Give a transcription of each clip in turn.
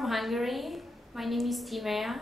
from Hungary. My name is Timea.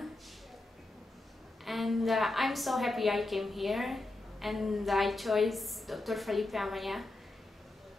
And uh, I'm so happy I came here and I chose Dr. Felipe Amaya.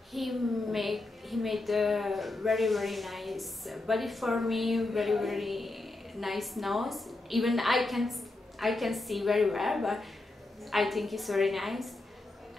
He made he made a very very nice body for me, very very nice nose. Even I can I can see very well, but I think it's very nice.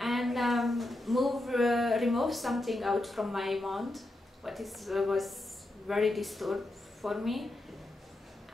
And um, move uh, remove something out from my mouth, what is uh, was very disturbed for me.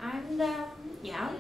And um, yeah,